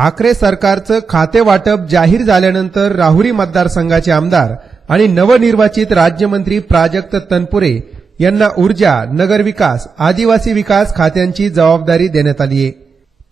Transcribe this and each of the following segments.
ठाकरे सरकारचं खाते वाटप जाहीर झाल्यानंतर राहुरी मतदारसंघाचे आमदार आणि नवनिर्वाचित राज्यमंत्री प्राजक्त तनपुरे यांना ऊर्जा नगरविकास आदिवासी विकास खात्यांची जबाबदारी देण्यात आली आहे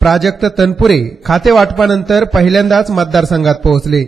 प्राजक्त तनपुरे खाते वाटपानंतर पहिल्यांदाच मतदारसंघात पोहोचले.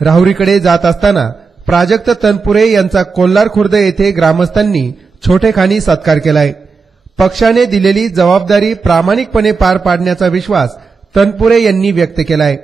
राहुरीकडे जात असताना प्राजक्त तनपुरे यांचा कोल्हार खुर्द येथे ग्रामस्थांनी छोटेखानी सत्कार केलाय. पक्षाने दिलेली जबाबदारी प्रामाणिकपणे पार पाडण्याचा विश्वास तनपुरे यांनी व्यक्त केलाय.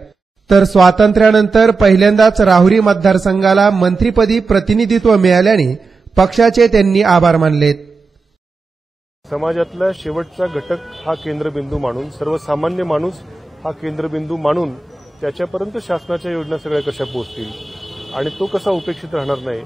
तर स्वातंत्र्यानंतर पहिल्यांदाच राहुरी मतदारसंघाला मंत्रीपदी प्रतिनिधित्व मिळाल्याने पक्षाचे त्यांनी आभार मानलेत. समाजातला शेवटचा घटक हा केंद्रबिंदू मानून सर्वसामान्य माणूस हा केंद्रबिंदू मानून त्याच्यापर्यंत शासनाच्या योजना सगळ्या कशा पोहोचतील? आणि तो कसा उपेक्षित राहणार नाही?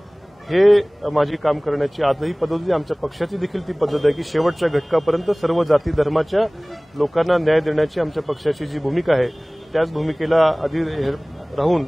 हे माझी काम करण्याची आजही पद्धती आमच्या पक्षाची देखील ती पद्धत आहे की शेवटच्या घटकापर्यंत सर्व जाती धर्माच्या लोकांना न्याय देण्याची आमच्या पक्षाची जी भूमिका आहे त्याच भूमिकेला आधी हे- राहून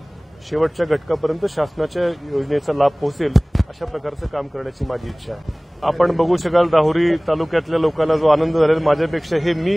शेवटच्या घटकापर्यंत शासनाच्या योजनेचा लाभ पोहोचेल अशा प्रकारचं काम करण्याची माझी इच्छा आहे. आपण बघू शकाल राहुरी तालुक्यातल्या लोकांना जो आनंद झालेला माझ्यापेक्षा हे मी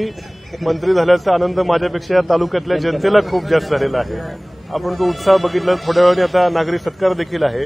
मंत्री झाल्याचा आनंद माझ्यापेक्षा या तालुक्यातल्या जनतेला खूप जास्त झालेला आहे. आपण तो उत्साह बघितला थोड्या वेळाने आता नागरी सत्कार देखील आहे.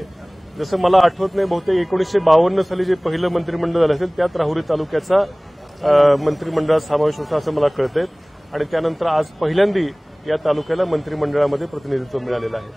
जसं मला आठवत नाही बहुतेक एकोणीसशे बावन्न साली जे पहिलं मंत्रिमंडळ झालं असेल त्यात राहुरी तालुक्याचा मंत्रिमंडळात समावेश होता असं मला कळतंय. आणि त्यानंतर आज पहिल्यांदी या तालुक्याला मंत्रिमंडळामध्ये प्रतिनिधित्व मिळालेलं आहे.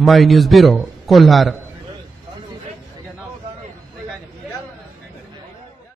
My news bureau Kolhar.